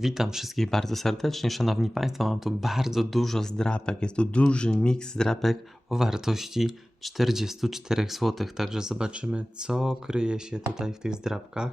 Witam wszystkich bardzo serdecznie. Szanowni Państwo, mam tu bardzo dużo zdrapek. Jest tu duży miks zdrapek o wartości 44 zł. Także zobaczymy, co kryje się tutaj w tych zdrapkach.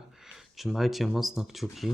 Trzymajcie mocno kciuki.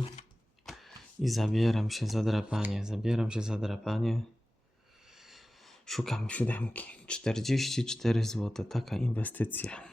I zabieram się za drapanie. Zabieram się za drapanie. Szukam siódemki. 44 zł. Taka inwestycja.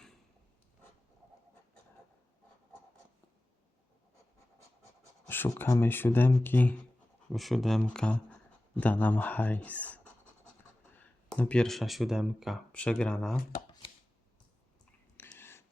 Szukamy siódemki, bo siódemka da nam hajs. No pierwsza siódemka przegrana.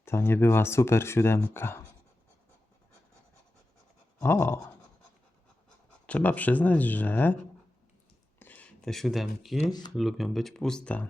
To nie była super siódemka. O! Trzeba przyznać, że te siódemki lubią być puste.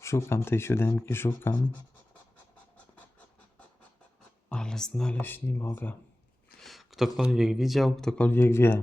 Szukam tej siódemki, szukam. Ale znaleźć nie mogę. Ktokolwiek widział, ktokolwiek wie,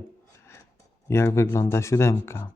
jak wygląda siódemka.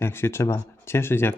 Jak się trzeba cieszyć, jak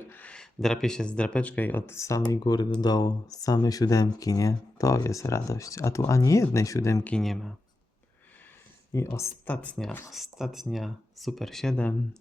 drapie się z drapeczkę i od samej góry do dołu, same siódemki, nie? To jest radość. A tu ani jednej siódemki nie ma. I ostatnia, ostatnia Super 7.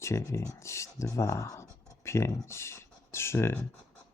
9, 2, 5, 3.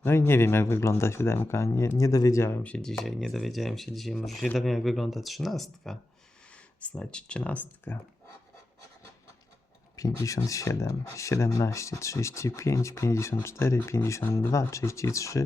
No i nie wiem, jak wygląda siódemka. Nie, nie dowiedziałem się dzisiaj. Nie dowiedziałem się dzisiaj. Może się dowiem, jak wygląda trzynastka. Znajdź trzynastkę. 57, 17, 35, 54, 52, 33,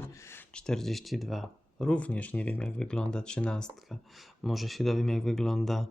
42. Również nie wiem, jak wygląda trzynastka. Może się dowiem, jak wygląda,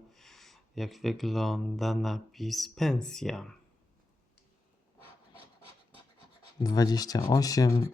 jak wygląda napis pensja. 28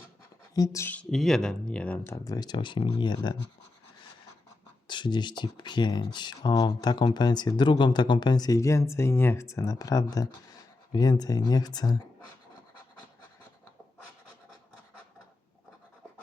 i, trz- i 1, 1, tak, 28 i 1. 35. O, taką pensję, drugą taką pensję i więcej nie chcę, naprawdę. Więcej nie chcę.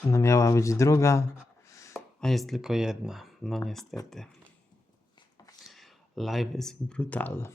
No miała być druga, a jest tylko jedna. No niestety. Life is brutal.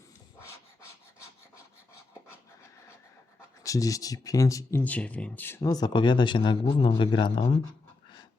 35 i 9. No zapowiada się na główną wygraną.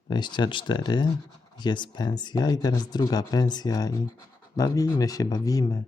24 jest pensja i teraz druga pensja i bawimy się, bawimy.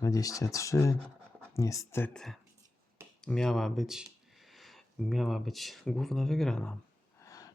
23 niestety miała być miała być główna wygrana.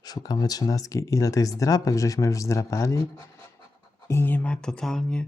Szukamy trzynastki. Ile tych zdrapek żeśmy już zdrapali i nie ma totalnie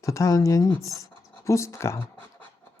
totalnie nic. Pustka.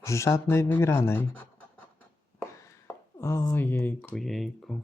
Żadnej wygranej. Ojejku, jejku.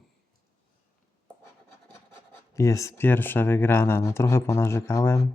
Jest pierwsza wygrana. No trochę ponarzekałem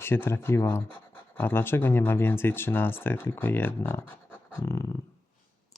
i się trafiła. A dlaczego nie ma więcej trzynastek, tylko jedna? Hmm.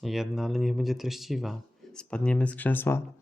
Jedna, ale niech będzie treściwa. Spadniemy z krzesła?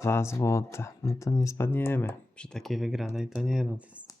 Dwa złote. No to nie spadniemy. Przy takiej wygranej to nie. No to jest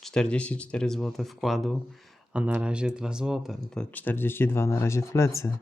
44 złote wkładu, a na razie 2 złote. No to 42 na razie w plecy.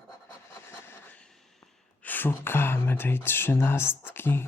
Szukamy tej trzynastki.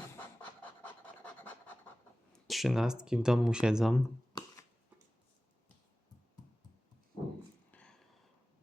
Trzynastki w domu siedzą.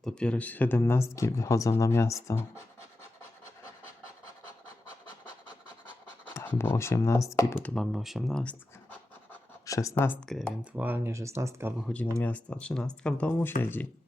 Dopiero siedemnastki wychodzą na miasto. Albo osiemnastki, bo tu mamy osiemnastkę. Szesnastkę, ewentualnie szesnastka wychodzi na miasto, a trzynastka w domu siedzi.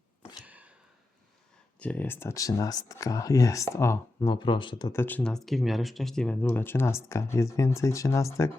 Gdzie jest ta trzynastka? Jest, o, no proszę, to te trzynastki w miarę szczęśliwe. Druga trzynastka. Jest więcej trzynastek?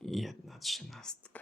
Jedna trzynastka.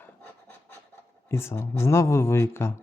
I co? Znowu dwójka.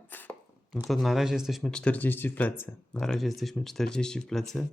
No to na razie jesteśmy 40 w plecy. Na razie jesteśmy 40 w plecy.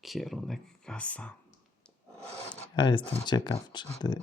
Kierunek kasa. Ja jestem ciekaw, czy ty,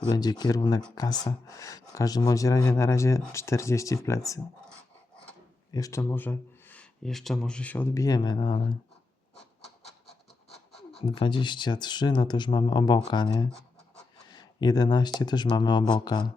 to będzie kierunek kasa. W każdym razie na razie 40 w plecy. Jeszcze może, jeszcze może się odbijemy, no ale 23, no to już mamy oboka, nie? 11 też mamy oboka.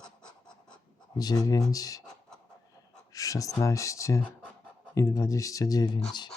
9, 16 i 29.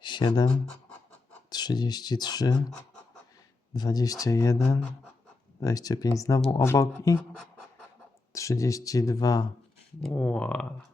7, 33, 21, 25 znowu obok i 32. Wow.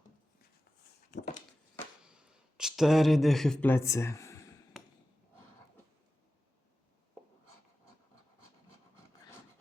Cztery dychy w plecy.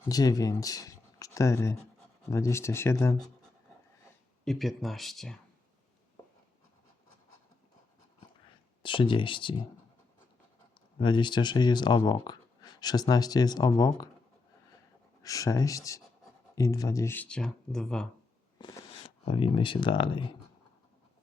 9, 4, 27 i 15. 30. 26 jest obok. 16 jest obok. 6 i 22. Bawimy się dalej.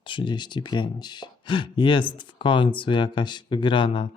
35. Jest w końcu jakaś wygrana.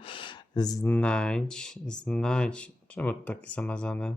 Znajdź, znajdź. Czemu to takie zamazane?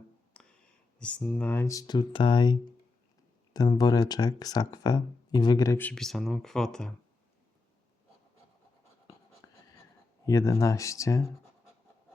Znajdź tutaj ten woreczek, sakwę i wygraj przypisaną kwotę. 11,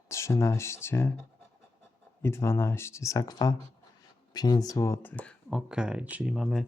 13 i 12. Sakwa 5 zł. Ok, czyli mamy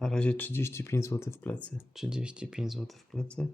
na razie 35 zł w plecy. 35 zł w plecy.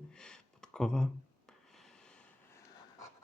Podkowa.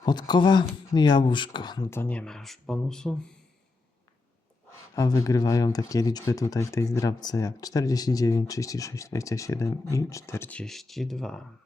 Podkowa i jabłuszko. No to nie ma już bonusu. A wygrywają takie liczby tutaj w tej zdrabce jak 49, 36, 27 i 42.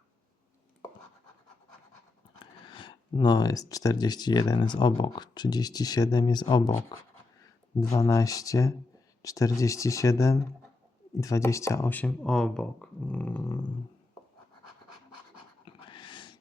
No, jest 41 jest obok, 37 jest obok, 12, 47 i 28 obok. Mm.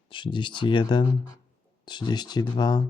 31, 32,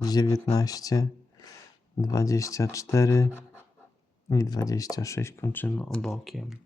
19, 24 i 26 kończymy obokiem.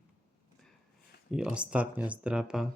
I ostatnia zdrapa,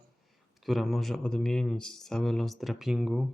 która może odmienić cały los drapingu.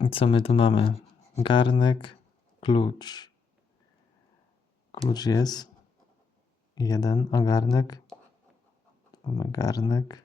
I co my tu mamy? Garnek, klucz. Klucz jest. Jeden, a garnek. Tu mamy garnek.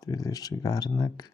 Tu jest jeszcze garnek.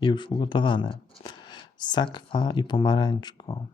I już ugotowane. Sakwa i pomarańczko.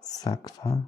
Sakwa.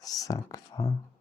Sakwa.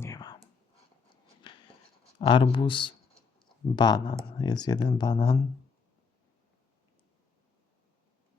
Nie ma. Arbuz, banan. Jest jeden banan.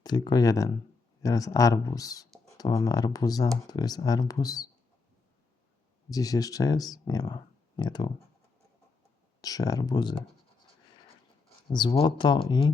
Tylko jeden. Teraz arbuz. Tu mamy arbuza, tu jest arbuz. Gdzieś jeszcze jest? Nie ma. Nie tu. Trzy arbuzy. Złoto i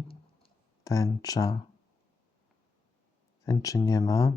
tęcza. Tęczy nie ma.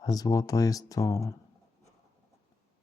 A złoto jest tu.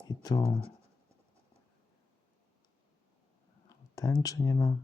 I tu. Tęczy nie ma.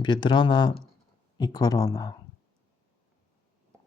Biedrona i korona.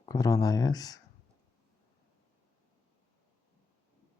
Korona jest.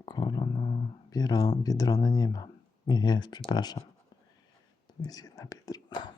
Korona. Biero, biedrony nie ma. Nie jest, przepraszam. Tu jest jedna biedrona.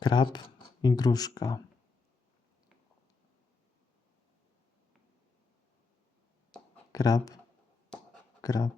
Krab i gruszka. Krab, krab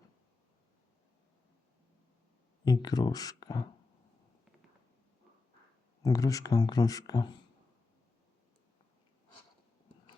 i gruszka. Gruszka, gruszka.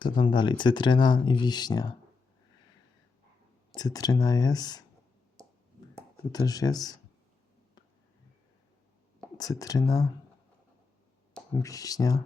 Co tam dalej? Cytryna i wiśnia. Cytryna jest. Tu też jest. Cytryna. Wiśnia.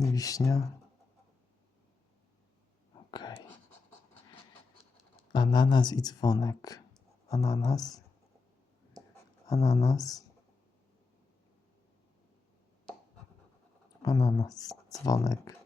Wiśnia. Ananas i dzwonek. Ananas. Ananas. Ananas. Dzwonek.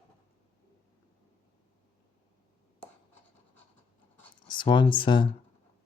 Słońce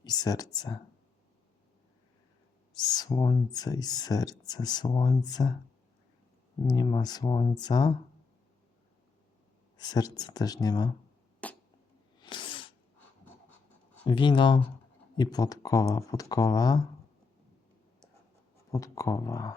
i serce. Słońce i serce. Słońce. Nie ma słońca. Serca też nie ma. Wino i podkowa. Podkowa. Podkowa.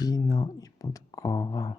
Wino i podkowa.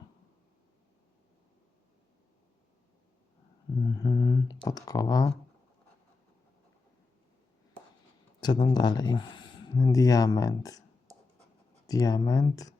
Mhm, podkowa. Co tam dalej? Diament. Diament.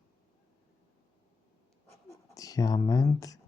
Diament.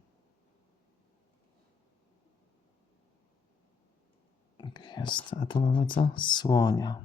Jest. A tu mamy co? Słonia.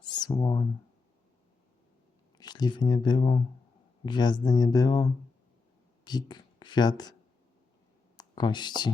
Słoń. Śliwy nie było. Gwiazdy nie było. Pik, kwiat, kości.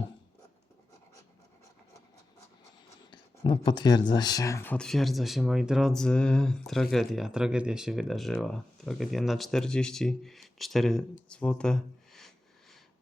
No potwierdza się, potwierdza się moi drodzy. Tragedia, tragedia się wydarzyła. Tragedia na 44 zł.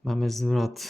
Mamy zwrot.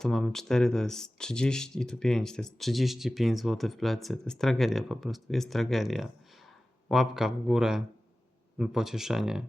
Tu mamy 4, to jest 30 i tu 5, to jest 35 zł w plecy. To jest tragedia po prostu, jest tragedia. Łapka w górę, pocieszenie.